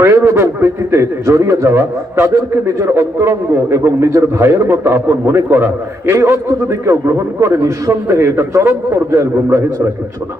প্রেম এবং প্রীতিতে জড়িয়ে যাওয়া, তাদেরকে নিজের অন্তরঙ্গ এবং নিজের ভাইয়ের মতো আপন মনে করা, এই অর্থ যদি কেউ গ্রহণ করে, নিঃসন্দেহে এটা চরম পর্যায়ের গুমরাহি ছাড়া কিছু না।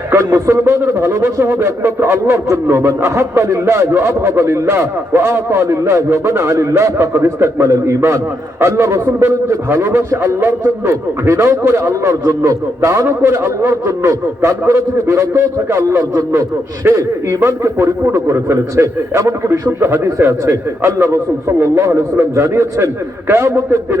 কারণ মুসলমানের ভালোবাসা হবে একমাত্র আল্লাহর জন্য। মান আহাব্বা লিল্লাহ ওয়া আবগাদা লিল্লাহ ওয়া আতা লিল্লাহ ওয়া মানআ লিল্লাহ ফাকাদ ইসতাকমাল আল ঈমান আল্লাহ রাসূল বলেন যে, ভালোবাসে আল্লাহর জন্য, ঘৃণাও করে আল্লাহর জন্য, দানও করে আল্লাহর জন্য, দান করা থেকে বিরতও থাকে আল্লাহর জন্য, সে ঈমানকে পরিপূর্ণ করে ফেলেছে। এমনকি বিশুদ্ধ হাদিসে আছে, আল্লাহ রাসূল সাল্লাল্লাহু আলাইহি ওয়াসাল্লাম জানিয়েছেন, কিয়ামতের দিন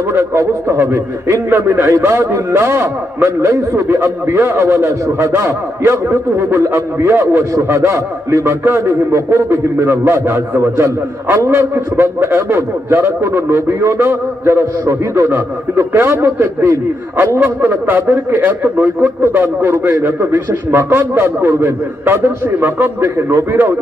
এমন এক অবস্থা হবে, ইন্না মিন ইবাদিল্লাহ মান লাইসু বিআনবিয়া ওয়ালা শুহাদা। يغبطهم الأنبياء والشهداء لمكانهم وقربهم من الله عز وجل আল্লাহর কিছু বান্দা এমন যারা কোনো নবীও না যারা শহীদও না কিন্তু কেয়ামতের দিন আল্লাহ তাআলা তাদেরকে এত নৈকট্য দান করবেন এত বিশেষ মাকাম দান করবেন তাদের সেই মাকাম দেখে নবীরাও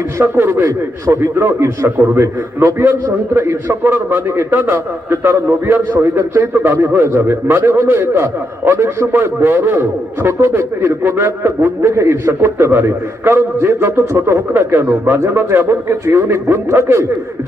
ঈর্ষা করবে শহীদরাও ঈর্ষা করবে নবী আর শহীদরা ঈর্ষা করার মানে এটা না যে তারা নবী আর শহীদের চাইতে দামি হয়ে যাবে মানে হলো এটা অনেক সময় বড় ছোট ব্যক্তির কোন একটা গুণ দেখে ঈর্ষা করতে পারে। কারণ যে যত ছোট হোক না কেন, মাঝে মাঝে এমন কিছু ইউনিক গুণ থাকে,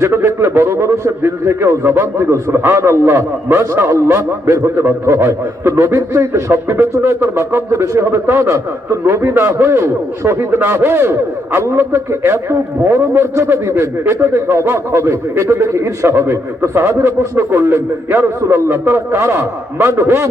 যেটা দেখলে বড় মানুষের দিল থেকেও জবান থেকে সুলহান আল্লাহ মাশা আল্লাহ বের হতে বাধ্য হয়। তো নবীর চাইতে সব বিবেচনায় তার মাকাম যে বেশি হবে তা না। তো নবী না হয়েও, শহীদ না হয়েও আল্লাহ তাকে এত বড় মর্যাদা দিবেন, এটা দেখে অবাক হবে, এটা দেখে ঈর্ষা হবে। তো সাহাবীরা প্রশ্ন করলেন, ইয়া রাসূলুল্লাহ, তারা কারা? মান হুম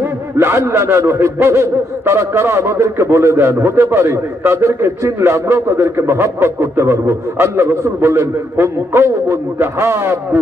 নুহিব্বুহুম। তারা কারা আমাদেরকে বলে দেন? হতে পারে, তাদেরকে চিনলে আমরাও তাদেরকে মহাব্বত করতে পারব। আল্লাহ রসুল বললেন, হুম কওমুন তাহাব্বু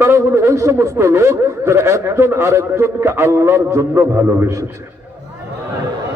তারা হলো ওই সমস্ত লোক যারা একজন আর একজনকে আল্লাহর জন্য ভালোবেসেছে। উজুহুহুম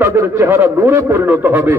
তাদের চেহারা নূরে পরিণত হবে।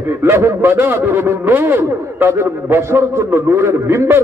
নূর। তাদের বসার জন্য নূরের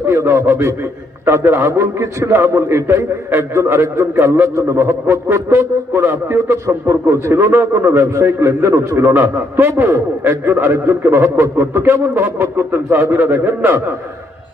দিয়ে দেওয়া হবে। তাদের আমল কি ছিল? আমল এটাই। একজন আরেকজনকে আল্লাহর জন্য মহব্বত করত। কোন আত্মীয়তার সম্পর্ক ছিল না, কোন ব্যবসায়িক লেনদেনও ছিল না। তবু একজন আরেকজনকে মহব্বত করত। কেমন মহব্বত করতেন সাহাবীরা দেখেন না?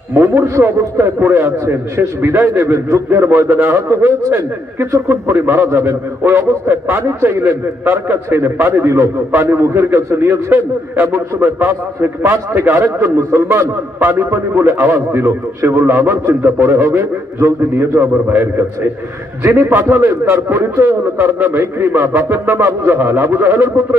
মুমূর্ষ অবস্থায় পড়ে আছেন। শেষ বিদায় নেবেন। যুদ্ধের ময়দানে আহত হয়েছেন। কিছুক্ষণ পরে মারা যাবেন। ওই অবস্থায় পানি চাইলেন। তার কাছে এনে পানি দিল। পানি মুখের কাছে নিয়েছেন। এমন সময় পাঁচ থেকে পাঁচ থেকে আরেকজন মুসলমান পানি পানি বলে আওয়াজ দিল। সে বলল, আমার চিন্তা পরে হবে। জলদি নিয়ে যাও আমার ভাইয়ের কাছে। যিনি পাঠালেন, তার পরিচয় হলো তার নাম ইক্রিমা। বাপের নাম আবু জাহাল। আবু জাহালের পুত্র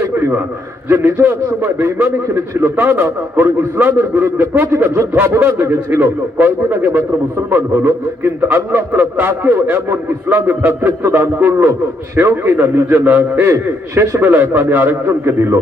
ইক্রিমা। যে নিজে এক সময় বেইমানি খেলেছিল তা না, বরং ইসলামের বিরুদ্ধে প্রতিটা যুদ্ধ অবদান রেখেছিল কয়েকদিন আগে মাত্র মুসলমান হলো, কিন্তু আল্লাহ তালা তাকেও এমন ইসলামে ভ্রাতৃত্ব দান করল, সেও কিনা নিজে না খেয়ে শেষ বেলায় পানি আরেকজনকে দিল।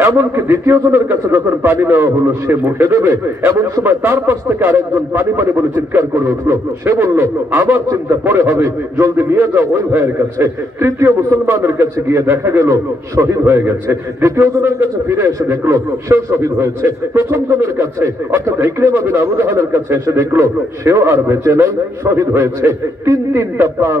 এমনকি দ্বিতীয় জনের কাছে যখন পানি নেওয়া হলো, সে মুখে দেবে। এমন সময় তার পাশ থেকে আরেকজন পানি পানি বলে চিৎকার করে উঠল। সে বলল, আমার চিন্তা পরে হবে, জলদি নিয়ে যাও ওই ভাইয়ের কাছে। তৃতীয় মুসলমানের কাছে গিয়ে দেখা গেল, শহীদ হয়ে গেছে। দ্বিতীয় জনের কাছে ফিরে এসে দেখল, সেও শহীদ হয়েছে। প্রথম জনের কাছে, অর্থাৎ ইকরিমা বিন আবু জাহালের কাছে এসে দেখল, সেও আর বেঁচে নাই, শহীদ হয়েছে। তিন তিনটা প্রাণ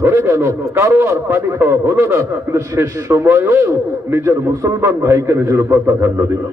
ঝরে গেল, কারও আর পানি খাওয়া হলো না, কিন্তু শেষ সময়েও নিজের মুসলমান ভাইকে নিজের উপর প্রাধান্য দিল।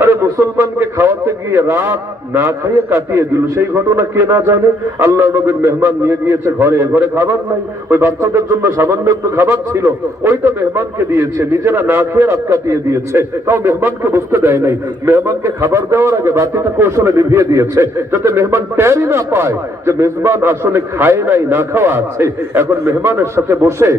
আরে, মুসলমানকে খাওয়াতে গিয়ে রাত না খাইয়ে কাটিয়ে দিল। সেই ঘটনা কে না জানে? আল্লাহ নবীর মেহমান নিয়ে গিয়েছে ঘরে। ঘরে খাবার নাই। ওই বাচ্চাদের জন্য সামান্য একটু খাবার ছিল। ওইটা মেহমানকে দিয়েছে। নিজেরা না খেয়ে রাত কাটিয়ে দিয়েছে। তাও মেহমানকে বুঝতে দেয় নাই। মেহমানকে খাবার দেওয়ার আগে বাতিটা কৌশলে নিভিয়ে দিয়েছে। যাতে মেহমান টেরই না পায় যে মেজবান আসলে খায় নাই, না খাওয়া আছে। এখন মেহমানের সাথে বসে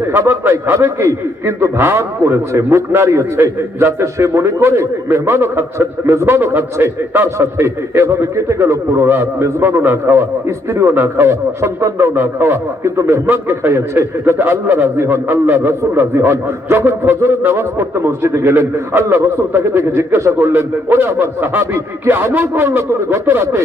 খাবার নাই, খাবে কি? কিন্তু ভান করেছে, মুখ নাড়িয়েছে। যাতে সে মনে করে, মেহমানও খাচ্ছে, মেজবানও খাচ্ছে। তার সাথে এভাবে কেটে গেল পুরো রাত। মেজবানও না খাওয়া, স্ত্রীও না খাওয়া, সন্তানরাও না খাওয়া, কিন্তু মেহমানকে খাইয়েছে যাতে আল্লাহ রাজি হন, আল্লাহ রসুল রাজি হন। যখন ফজরের নামাজ পড়তে মসজিদে গেলেন, আল্লাহ রসুল তাকে দেখে জিজ্ঞাসা করলেন, ওরে আমার সাহাবি, কি আমল করল তুমি গত রাতে?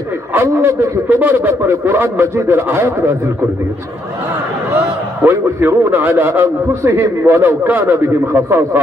আল্লাহ দেখে তোমার ব্যাপারে কোরআন মজিদের আয়াত নাজিল করে দিয়েছে। ويؤثرون على أنفسهم ولو كان بهم خصاصة.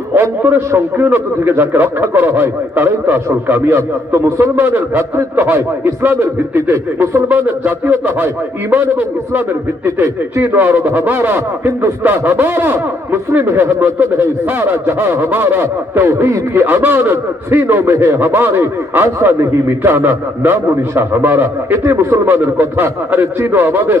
অন্তরের সংকীর্ণতা থেকে যাকে রক্ষা করা হয়, তারাই তো আসল কামিয়াব। তো মুসলমানের ভ্রাতৃত্ব হয় ইসলামের ভিত্তিতে, মুসলমানের জাতীয়তা হয় ইমান এবং ইসলামের ভিত্তিতে। চীন, আরব, হামারা, হিন্দুস্তান, হামারা, মুসলিম হে হমতন হে ইসলাম सारा जहां हमारा तौहीद की अमानत सीनों में है हमारे आशा नहीं मिटाना नाम निशा हमारा এতে মুসলমানের কথা আরে চীনও আমাদের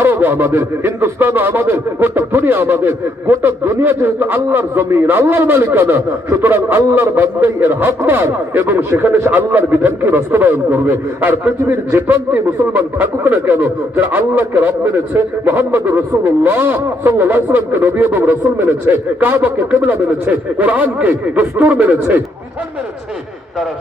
আরবও আমাদের হিন্দুস্তানও আমাদের গোটা দুনিয়া আমাদের গোটা দুনিয়া যেহেতু আল্লাহর জমিন আল্লাহর মালিকানা সুতরাং আল্লাহর বান্দাই এর হকদার এবং সেখানে সে আল্লাহর বিধানকে বাস্তবায়ন করবে আর পৃথিবীর যে প্রান্তে মুসলমান থাকুক না কেন যারা আল্লাহকে রব মেনেছে মোহাম্মদ রসুল্লাহ সাল্লাহ সাল্লামকে নবী এবং রসুল মেনেছে কাবাকে কেবলা মেনেছে কোরআনকে দস্তুর মেরেছে বিধান মেরেছে তারা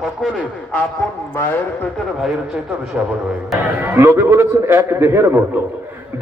সকলে আপন মায়ের পেটের ভাইয়ের চাইতে বেশি আপন হয়ে। নবী বলেছেন এক দেহের মতো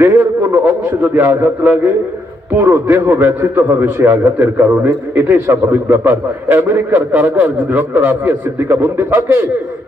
দেহের কোন অংশে যদি আঘাত লাগে পুরো দেহ ব্যথিত হবে সেই আঘাতের কারণে, এটাই স্বাভাবিক ব্যাপার। আমেরিকার কারাগার যদি ডক্টর আফিয়া সিদ্দিকা বন্দী থাকে,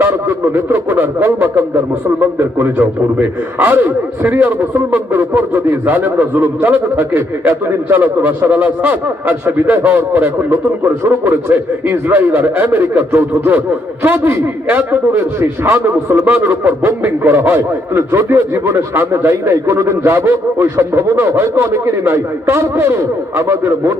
তার জন্য নেত্রকোনার কলমাকান্দার মুসলমানদের কলেজাও পড়বে। আরে, সিরিয়ার মুসলমানদের উপর যদি জালেমরা জুলুম চালাতে থাকে, এতদিন চালাতো বাশার আল আসাদ, আর সে বিদায় হওয়ার পর এখন নতুন করে শুরু করেছে ইসরায়েল আর আমেরিকা যৌথ জোট। যদি এত দূরের সেই সামনে মুসলমানের উপর বোম্বিং করা হয়, তাহলে যদিও জীবনে সামনে যাই নাই, কোনোদিন যাব, ওই সম্ভাবনা হয়তো অনেকেরই নাই। তারপরও আমাদের মন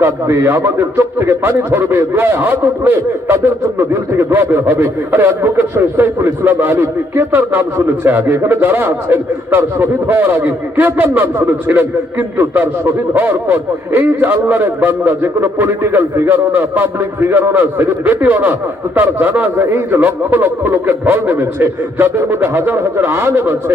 কাঁদবে, আমাদের চোখ থেকে পানি ঝরবে দোয়ায় হাত উঠবে তাদের জন্য দিল থেকে দোয়া বের হবে। আরে অ্যাডভোকেট শহীদ সাইফুল ইসলাম আলী, কে তার নাম শুনেছে আগে? এখানে যারা আছেন, তার শহীদ হওয়ার আগে কে তার নাম শুনেছিলেন? কিন্তু তার শহীদ হওয়ার পর এই যে আল্লাহর এক বান্দা, যে কোনো পলিটিক্যাল ফিগারও না পাবলিক ফিগারও না সেলিব্রিটিও না তার জানা যায় এই যে লক্ষ লক্ষ লোকের ঢল নেমেছে, যাদের মধ্যে হাজার হাজার আলেম আছে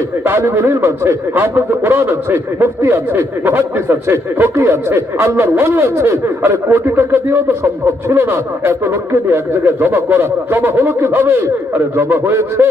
তালিবুল আছে, হাফেজ কোরআন আছে, মুফতি আছে, মুহাদ্দিস আছে ফকি আছে, আল্লাহর ওয়ালি আছে। আরে কোটি টাকা দিয়েও তো সম্ভব ছিল না। এত লোককে নিয়ে এক জায়গায় জমা করা, জমা হলো কীভাবে? আরে জমা হয়েছে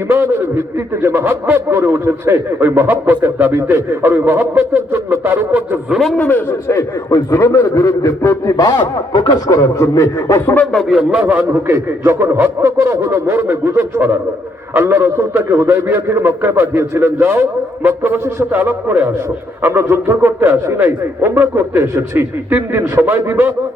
ইমানের ভিত্তিতে যে মহাব্বত গড়ে উঠেছে ওই মহাব্বতের দাবিতে। আর ওই মহাব্বতের জন্য তার উপর যে জুলুম নেমে এসেছে, ওই জুলুমের বিরুদ্ধে প্রতিবাদ প্রকাশ করার জন্য ওসমান নবী আল্লাহ আনহুকে যখন হত্যা করা হলো, মর্মে গুজব ছড়ানো আল্লাহ রসুল তাকে হুদাইবিয়া থেকে মক্কায় পাঠিয়েছিলেন, যাও, মক্কাবাসীর সাথে আলাপ করে আসো। আমরা যুদ্ধ করতে আসি নাই। ওমরা করতে এসেছি। তিন দিন সময় দিবা,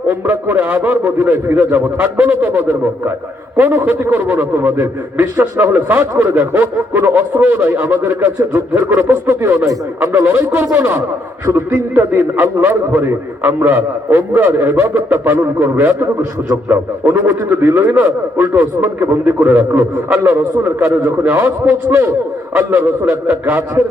ওমরা করে আবার মদিনায় ফিরে যাব। থাকব না তোমাদের মক্কায়। কোনো ক্ষতি করব না তোমাদের। বিশ্বাস না হলে সার্চ করে দেখো, কোনো অস্ত্রও নাই আমাদের কাছে, যুদ্ধের কোনো প্রস্তুতিও নাই। আমরা লড়াই করব না। শুধু তিনটা দিন আল্লাহর ঘরে আমরা ওমরার এবাদতটা পালন করব। এতটুকু সুযোগ দাও। অনুমতি তো দিলই না। উল্টো ওসমানকে বন্দি করে রাখল। আল্লাহ রসুলের কানে যখন আওয়াজ পৌঁছলো, আল্লাহ রসুল একটা গাছের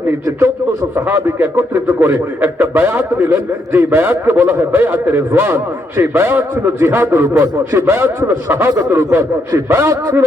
নিচে চোদ্দশো সাহাবিকে একত্রিত করে একটা বায়াত নিলেন। যে বায়াতকে বলা হয় বায়াতের রেজওয়ান, সেই বায়াত ছিল জিহাদের উপর, সেই বায়াত ছিল শাহাদতের উপর, সেই বায়াত ছিল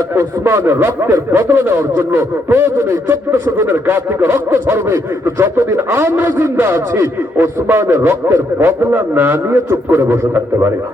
এক ওসমানের রক্তের বদলা নেওয়ার জন্য প্রয়োজনে চোদ্দশো জনের গা থেকে রক্ত ঝরবে। তো যতদিন আমরা জিন্দা আছি, ওসমানের রক্তের বদলা না নিয়ে চুপ করে বসে থাকতে পারি না।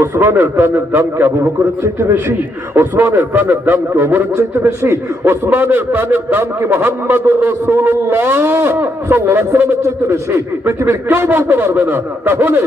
ওসমানের প্রাণের দাম কি আবু বকরের চাইতে বেশি? ওসমানের প্রাণের দাম কি ওমরের চাইতে বেশি? ওসমানের প্রাণের দাম কি মোহাম্মদুর রাসূলুল্লাহ সাল্লাল্লাহু আলাইহি চাইতে বেশি? পৃথিবীর কেউ বলতে পারবে না। তাহলে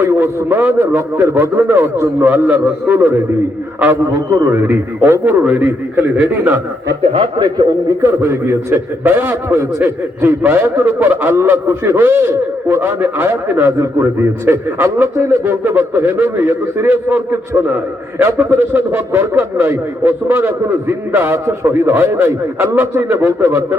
ওই ওসমানের রক্তের বদলে নেওয়ার জন্য আল্লাহ রসুলও রেডি আবু বকরও রেডি ওমরও রেডি খালি রেডি না, হাতে হাত রেখে অঙ্গীকার হয়ে গিয়েছে, বায়াত হয়েছে। যে বায়াতের উপর আল্লাহ খুশি হয়ে কোরআনে আয়াতে নাজিল করে দিয়েছে। আল্লাহ চাইলে বলতে পারতো, হে নবী, এত সিরিয়াস হওয়ার কিছু নাই। এত পরেশান হওয়ার দরকার নাই। ওসমান এখনও জিন্দা আছে, শহীদ হয় নাই। আল্লাহ চাইলে বলতে পারতেন,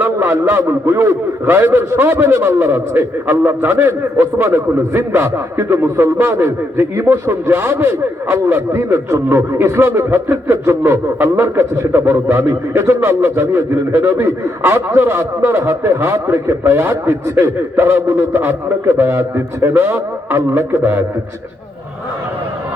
আল্লাহ আল্লাহ আবুল গুয়ুব, গায়েবের সব এলেম আল্লাহর আছে। আল্লাহ জানেন, ওসমান এখনও জিন্দা। কিন্তু মুসলমানের যে ইমোশন যে আবেগ আল্লাহ দিনের জন্য, ইসলামের ভ্রাতৃত্বের জন্য, আল্লাহর কাছে সেটা বড় দামি। এজন্য আল্লাহ জানিয়ে দিলেন, হে নবী, আজ যারা আপনার হাতে হাত রেখে বায়াত দিচ্ছে, তারা মূলত আপনাকে বায়াত দিচ্ছে না, আল্লাহকে বায়াত দিচ্ছে।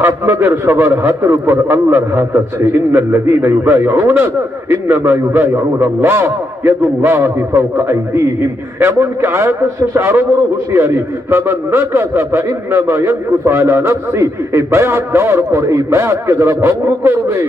আপনাদের সবার হাতের উপর আল্লাহর হাত আছে। ইন্নাল্লাযীনা ইউবাইউনাক ইন্নামা ইউবাইউনা আল্লাহ, ইয়াদুল্লাহি ফাওকা আইদিহিম। এমনকি আয়াতের শেষে আরও বড় হুঁশিয়ারি, ফামান নাকাসা ফাইন্নামা ইয়ানকুসু আলা নাফসি। এই বায়াত দেওয়ার পর এই বায়াতকে যারা ভঙ্গ করবে,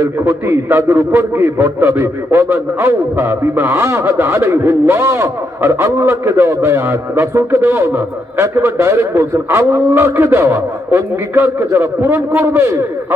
এর ক্ষতি তাদের উপর গিয়ে বর্তাবে। ওমান আওফা বিমা আহাদা আলাইহুল্লাহ আর আল্লাহকে দেওয়া বায়াত, রাসূলকে দেওয়াও না। একেবারে ডাইরেক্ট বলছেন, আল্লাহকে দেওয়া। অঙ্গীকারকে যারা পূরণ করবে।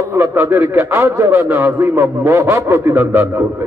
আল্লাহ তাদেরকে আজারা নাজিমা মহা প্রতিদান দান করবে।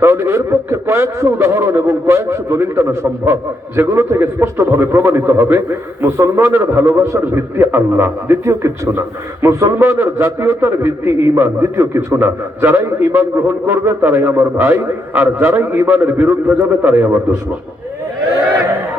তাহলে এর পক্ষে কয়েকশো উদাহরণ এবং কয়েকশো দলিল টানা সম্ভব, যেগুলো থেকে স্পষ্ট ভাবে প্রমাণিত হবে, মুসলমানের ভালোবাসার ভিত্তি আল্লাহ, দ্বিতীয় কিছু না। মুসলমানের জাতীয়তার ভিত্তি ইমান দ্বিতীয় কিছু না। যারাই ইমান গ্রহণ করবে, তারাই আমার ভাই, আর যারাই ইমানের বিরুদ্ধে যাবে, তারাই আমার দুশ্মন।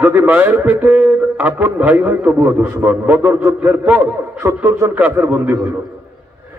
যদি মায়ের পেটের আপন ভাই হয়, তবুও দুশ্মন। বদর যুদ্ধের পর সত্তর জন কাফের বন্দী হলো।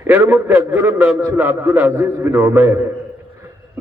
এর মধ্যে একজনের নাম ছিল আব্দুল আজিজ বিন ওমের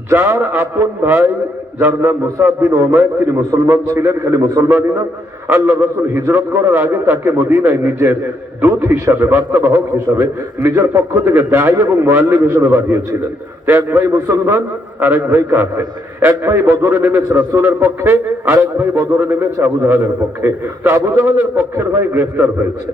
যার আপন ভাই যার নাম মুসাদ বিন ওমায়ের তিনি মুসলমান ছিলেন, খালি মুসলমানই না। আল্লাহ রসুল হিজরত করার আগে তাকে মদিনায় নিজের দূত হিসাবে, বার্তাবাহক হিসাবে, নিজের পক্ষ থেকে দায়ী এবং মোয়াল্লিম হিসেবে পাঠিয়েছিলেন। এক ভাই মুসলমান আর এক ভাই কাফের। এক ভাই বদরে নেমেছে রসুলের পক্ষে আর এক ভাই বদরে নেমেছে আবু জাহালের পক্ষে। তো আবু জাহালের পক্ষের ভাই গ্রেফতার হয়েছে।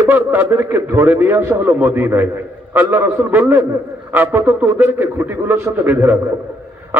এবার তাদেরকে ধরে নিয়ে আসা হলো মদিনায়। আল্লাহ রসুল বললেন, আপাতত ওদেরকে খুঁটিগুলোর সাথে বেঁধে রাখো।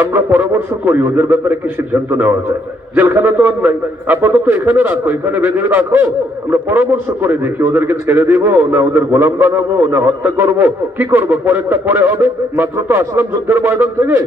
আমরা পরামর্শ করি, ওদের ব্যাপারে কি সিদ্ধান্ত নেওয়া যায়? জেলখানা তো আর নাই। আপাতত এখানে রাখো, এখানে বেঁধে রাখো। আমরা পরামর্শ করে দেখি, ওদেরকে ছেড়ে দিব, না ওদের গোলাম বানাবো, না হত্যা করব। কি করব? পরেরটা পরে হবে। মাত্র তো আসলাম যুদ্ধের ময়দান থেকে।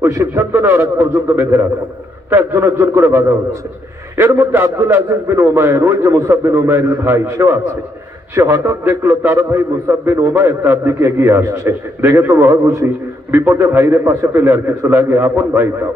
ওই সিদ্ধান্ত নেওয়ার পর্যন্ত বেঁধে রাখো। একজন একজন করে বাধা হচ্ছে। এর মধ্যে আব্দুল আজিজ বিন ওমায়ের, ওই যে মুসাব বিন ওমায়ের ভাই, সেও আছে। সে হঠাৎ দেখল তার ভাই মুসাব্বিন ওমায়ের তার দিকে এগিয়ে আসছে। দেখে তো মহা খুশি বিপদে ভাইরে পাশে পেলে আর কিছু লাগে, আপন ভাই তাও।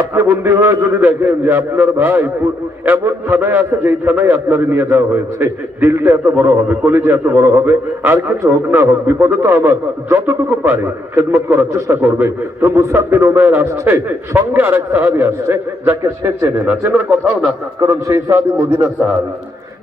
আপনি বন্দি হয়ে যদি দেখেন যে আপনার ভাই এমন থানায় আছে, যেই থানায় আপনার নিয়ে যাওয়া হয়েছে। দিলটা এত বড় হবে, কলেজে এত বড় হবে, আর কিছু হোক না হোক, বিপদে তো আমার যতটুকু পারে খেদমত করার চেষ্টা করবে। তো মুসাদ্দিন ওমায়ের আসছে, সঙ্গে আরেক সাহাবি আসছে, যাকে সে চেনে না। চেনার কথাও না, কারণ সেই সাহাবি মদিনা সাহাবি।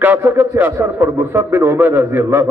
কাছাকাছি আসার পর মুসাব্বিন ওমর রাজি আল্লাহ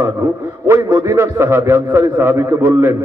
ওই মদিনার সাহাবি, আনসারি সাহাবিকে বললেন,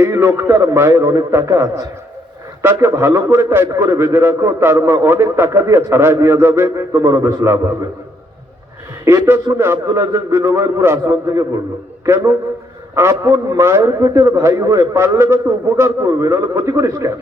এই লোকটার মায়ের অনেক টাকা আছে। তাকে ভালো করে টাইট করে বেঁধে রাখো, তার মা অনেক টাকা দিয়ে ছাড়াই নিয়ে যাবে, তোমারও বেশ লাভ হবে। এটা শুনে আব্দুল আজিজ বিন পুরো আসমান থেকে পড়ল। কেন? আপন মায়ের পেটের ভাই হয়ে পারলে তো উপকার করবে, নাহলে ক্ষতি করিস কেন?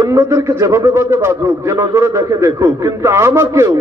অন্যদেরকে যেভাবে বাদে বাঁধুক যে নজরে দেখে দেখুক, কিন্তু আমাকেও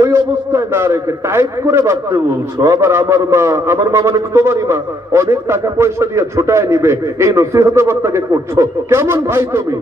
ওই অবস্থায় না রেখে টাইট করে বাঁধতে বলছো। আবার আমার মা আমার মা মানে তোমারই মা? অনেক টাকা পয়সা দিয়ে ছোটায় নিবে, এই নসিহতবার্তাকে করছ। কেমন ভাই তুমি?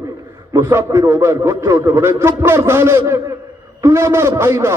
মুসাফির ওমার ঘটছে উঠে বলে, চুপ কর তাহলে তুই আমার ভাই না।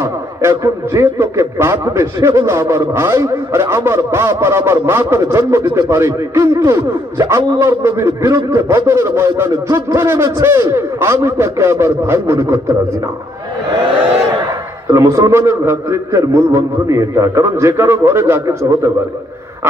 এখন যে তোকে বাঁধবে, সে হলো আমার ভাই, আর আমার বাপ আর আমার মা তার জন্ম দিতে পারে। কিন্তু যে আল্লাহর নবীর বিরুদ্ধে বদরের ময়দানে যুদ্ধ নেমেছে, আমি তাকে আমার ভাই মনে করতে রাজি না। তাহলে মুসলমানের ভ্রাতৃত্বের মূল বন্ধনই এটা। কারণ যে কারও ঘরে যা কিছু হতে পারে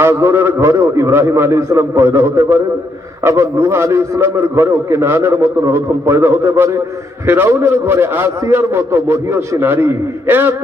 আজরের ঘরেও ইব্রাহিম আলী ইসলাম পয়দা হতে পারে, আবার নুহ আলী ইসলামের ঘরেও কেনানের মতো নরকম পয়দা হতে পারে, ফেরাউনের ঘরে আসিয়ার মতো মহিয়সী নারী এত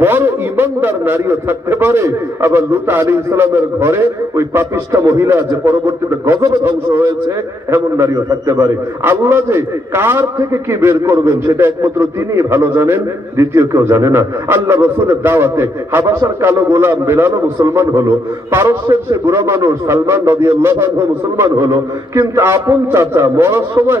বড় ইমানদার নারীও থাকতে পারে। আবার লুতা আলী ইসলামের ঘরে ওই পাপিষ্টা মহিলা যে পরবর্তীতে গজবে ধ্বংস হয়েছে, এমন নারীও থাকতে পারে। আল্লাহ যে কার থেকে কি বের করবেন, সেটা একমাত্র তিনি ভালো জানেন, দ্বিতীয় কেউ জানে না। আল্লাহ রসুলের দাওয়াতে হাবাসার কালো গোলাম বেলালো মুসলমান হলো, পারস্যের সে বুড়া মানুষ সালমান নদী আল্লাহ মুসলমান হলো, কিন্তু আপন চাচা মরার সময়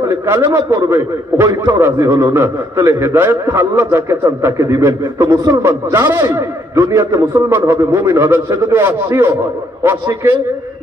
খালি কালেমা পড়বে, ওইটাও রাজি হলো না। তাহলে হেদায়ত আল্লাহ যাকে চান তাকে দিবেন। তো মুসলমান যারাই দুনিয়াতে মুসলমান হবে, মুমিন হবে, সে যদি অসিও হয় অসিকে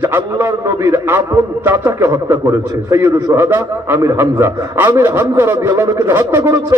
যে আল্লাহর নবীর আপন চাচাকে হত্যা করেছে সৈয়দ সোহাদা আমির হামজা। আমির হামজা রবি আল্লাহকে যে হত্যা করেছে,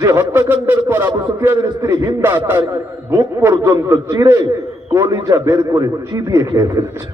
যে হত্যাকাণ্ডের পর আবু সুফিয়ানের স্ত্রী হিন্দা তার বুক পর্যন্ত চিরে কলিজা বের করে চিবিয়ে খেয়ে ফেলছে।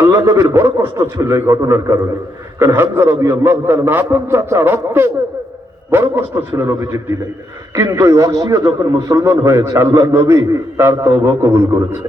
আল্লাহ নবীর বড় কষ্ট ছিল এই ঘটনার কারণে। কারণ হামজা রবি আল্লাহ তার আপন চাচা রক্ত বড় কষ্ট ছিল নবীজির দিনে। কিন্তু ওই অসিও যখন মুসলমান হয়েছে, আল্লাহ নবী তার তব কবুল করেছে।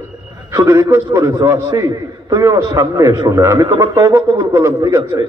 শুধু রিকোয়েস্ট করেছে অসি তুমি আমার সামনে এসো না, আমি তোমার তব কবুল করলাম, ঠিক আছে?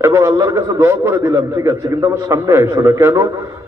এবং আল্লাহর কাছে দোয়া করে দিলাম, ঠিক আছে, কিন্তু আমার সামনে আইসো না। কেন?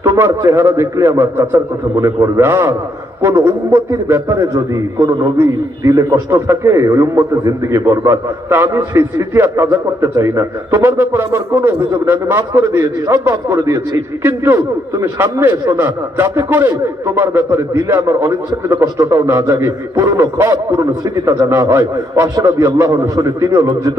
তোমার চেহারা দেখলে আমার চাচার কথা মনে পড়বে। আর কোন উম্মতির ব্যাপারে যদি কোন নবী দিলে কষ্ট থাকে, ওই উম্মতের জিন্দগি বরবাদ। তা আমি সেই স্মৃতি আর তাজা করতে চাই না। তোমার ব্যাপারে আমার কোনো অভিযোগ নেই, আমি মাফ করে দিয়েছি, সব মাফ করে দিয়েছি। কিন্তু তুমি সামনে এসো না, যাতে করে তোমার ব্যাপারে দিলে আমার অনিচ্ছাকৃত কষ্টটাও না জাগে, পুরনো খত, পুরনো স্মৃতি তাজা না হয়। অসরাদি আল্লাহ শুনে তিনিও লজ্জিত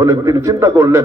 হলেন, তিনি চিন্তা করলেন,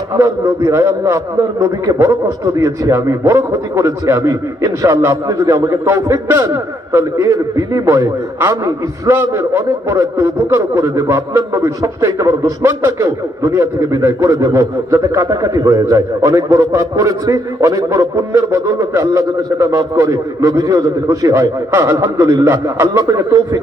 আপনার নবী, হায় আল্লাহ, আপনার নবীকে বড় কষ্ট দিয়েছি আমি, বড় ক্ষতি করেছি আমি। ইনশাআল্লাহ আপনি যদি আমাকে তৌফিক দেন, তাহলে এর বিনিময়ে আমি ইসলামের অনেক বড় একটা উপকারও করে দেব। আপনার নবীর সবচাইতে বড় দুশ্মনটাকেও দুনিয়া থেকে বিদায় করে দেব, যাতে কাটাকাটি হয়ে যায়। অনেক বড় পাপ করেছি, অনেক বড় পুণ্যের বদলতে আল্লাহ যাতে সেটা মাফ করে, নবীজিও যাতে খুশি হয়। হ্যাঁ আলহামদুলিল্লাহ, আল্লাহ থেকে তৌফিক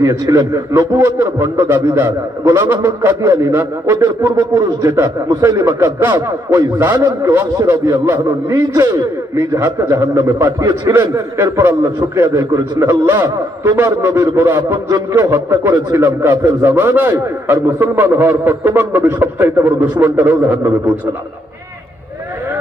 দিয়েছিলেন। নবুয়তের ভণ্ড দাবিদার, গোলাম আহমদ কাদিয়ানি না, ওদের পূর্বপুরুষ যেটা, মুসাইলিমা কাদ্দাব ওই জালেমকে ওয়াহশি আল্লাহ নিজে নিজ হাতে জাহান্নামে পাঠিয়েছিলেন। এরপর আল্লাহ শুকরিয়া আদায় করেছেন, আল্লাহ, তোমার নবীর বড় আপনজনকেও হত্যা করেছিলাম কাফের জামানায়, আর মুসলমান হওয়ার পর তোমার নবী সবচাইতে বড় দুশ্মনটারও জাহান্নামে পৌঁছালাম।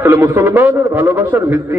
তাহলে মুসলমানের ভালোবাসার ভিত্তি